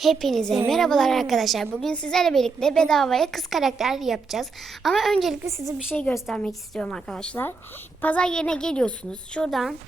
Hepinize merhabalar arkadaşlar. Bugün sizlerle birlikte bedavaya kız karakter yapacağız. Ama öncelikle size bir şey göstermek istiyorum arkadaşlar. Pazar yerine geliyorsunuz. Şuradan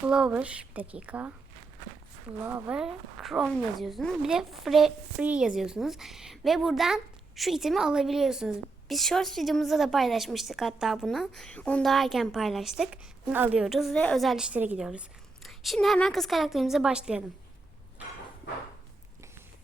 Flower, bir dakika. Flower Chrome yazıyorsunuz. Bir de free, free yazıyorsunuz. Ve buradan şu itemi alabiliyorsunuz. Biz Shorts videomuzda da paylaşmıştık hatta bunu. Onu daha erken paylaştık. Bunu alıyoruz ve özel işlere gidiyoruz. Şimdi hemen kız karakterimize başlayalım.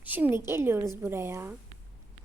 Şimdi geliyoruz buraya.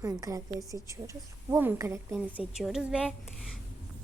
Hangi karakteri seçiyoruz? Woman karakterini seçiyoruz ve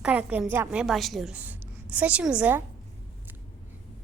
karakterimizi yapmaya başlıyoruz. Saçımızı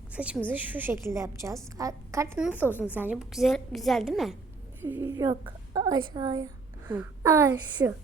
saçımızı şu şekilde yapacağız. Ka- Kartın nasıl olsun sence? Bu güzel güzel değil mi? Yok aşağıya. Hı. Aa şu.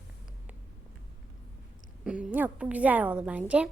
Yok bu güzel oldu bence.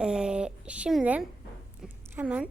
Ee, şimdi hemen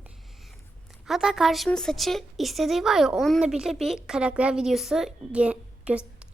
hatta karşımın saçı istediği var ya onunla bile bir karakter videosu ge-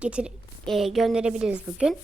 getir e, gönderebiliriz bugün.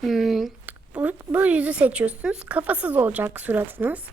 Hmm, bu, bu yüzü seçiyorsunuz. Kafasız olacak suratınız.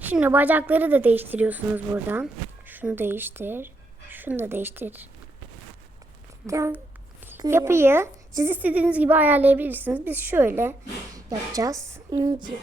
Şimdi bacakları da değiştiriyorsunuz buradan. Şunu değiştir. Şunu da değiştir. Yapıyı siz istediğiniz gibi ayarlayabilirsiniz. Biz şöyle yapacağız. İnci.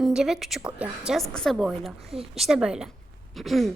İnce ve küçük yapacağız. Kısa boylu. İşte böyle.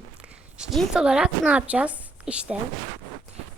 Cilt olarak ne yapacağız? İşte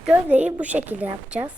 gövdeyi bu şekilde yapacağız.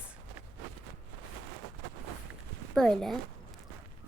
Böyle.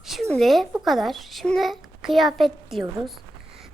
Şimdi bu kadar. Şimdi kıyafet diyoruz.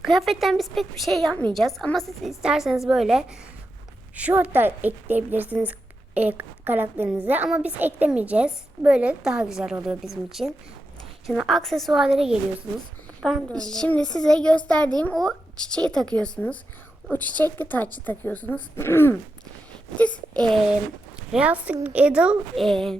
Kıyafetten biz pek bir şey yapmayacağız. Ama siz isterseniz böyle şort da ekleyebilirsiniz e, karakterinize. Ama biz eklemeyeceğiz. Böyle daha güzel oluyor bizim için. Şimdi aksesuarlara geliyorsunuz. Ben de öyle. Şimdi size gösterdiğim o çiçeği takıyorsunuz. O çiçekli taçı takıyorsunuz. de e, Realistic Idol e,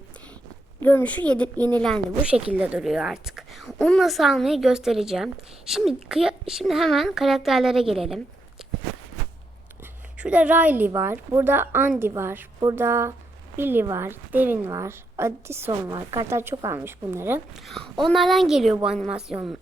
görünüşü yenilendi. Bu şekilde duruyor artık. Onu nasıl almayı göstereceğim. Şimdi şimdi hemen karakterlere gelelim. Şurada Riley var. Burada Andy var. Burada Billy var. Devin var. Addison var. Kartlar çok almış bunları. Onlardan geliyor bu animasyon.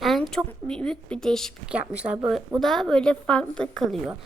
Yani çok büyük bir değişiklik yapmışlar. Böyle, bu da böyle farklı kalıyor.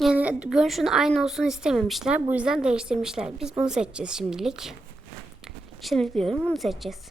Yani görünüşün aynı olsun istememişler. Bu yüzden değiştirmişler. Biz bunu seçeceğiz şimdilik. Şimdilik diyorum bunu seçeceğiz.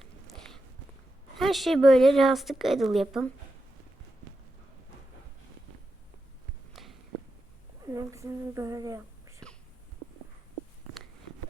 Her şey böyle realistik idol yapın. Hepsini böyle yap.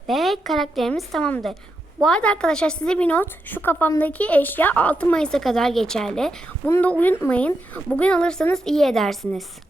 Ve karakterimiz tamamdır. Bu arada arkadaşlar size bir not. Şu kafamdaki eşya 6 Mayıs'a kadar geçerli. Bunu da unutmayın. Bugün alırsanız iyi edersiniz.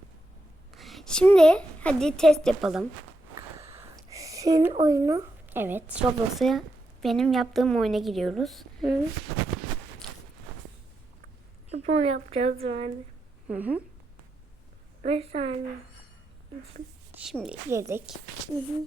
Şimdi hadi test yapalım. Senin oyunu. Evet Roblox'a benim yaptığım oyuna giriyoruz. Hı. Bunu yapacağız yani. Hı hı. Bir saniye. Şimdi girdik. Hı hı.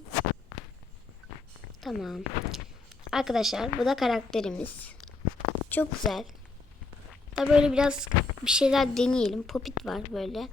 Tamam. Arkadaşlar bu da karakterimiz. Çok güzel. Da böyle biraz bir şeyler deneyelim. Popit var böyle.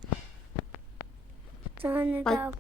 Bir tane Bak. daha.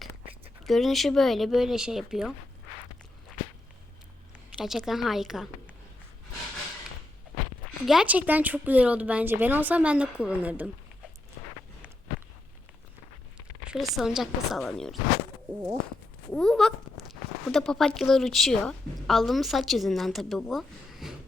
Görünüşü böyle. Böyle şey yapıyor. Gerçekten harika. Gerçekten çok güzel oldu bence. Ben olsam ben de kullanırdım. Şöyle salıncakta sallanıyoruz. Oo. Oo bak. Burada papatyalar uçuyor. Aldığımız saç yüzünden tabii bu.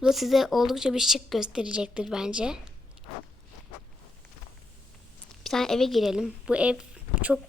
Bu da size oldukça bir şık gösterecektir bence. Bir tane eve girelim. Bu ev çok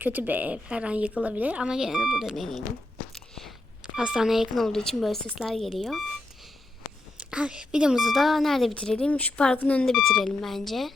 kötü bir ev. Her an yıkılabilir ama gene de burada deneyelim. Hastaneye yakın olduğu için böyle sesler geliyor. Ay, videomuzu da nerede bitirelim? Şu parkın önünde bitirelim bence.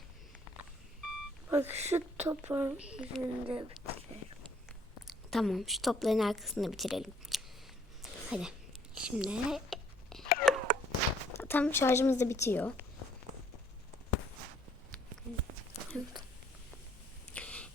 Bak şu topun üzerinde. Tamam şu topların arkasında bitirelim. Hadi. Şimdi tam şarjımız da bitiyor.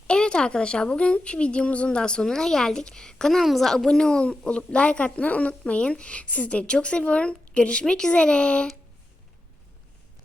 Evet arkadaşlar bugünkü videomuzun da sonuna geldik. Kanalımıza abone ol- olup like atmayı unutmayın. Sizleri çok seviyorum. Görüşmek üzere.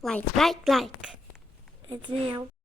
Like like like. Hadi yap.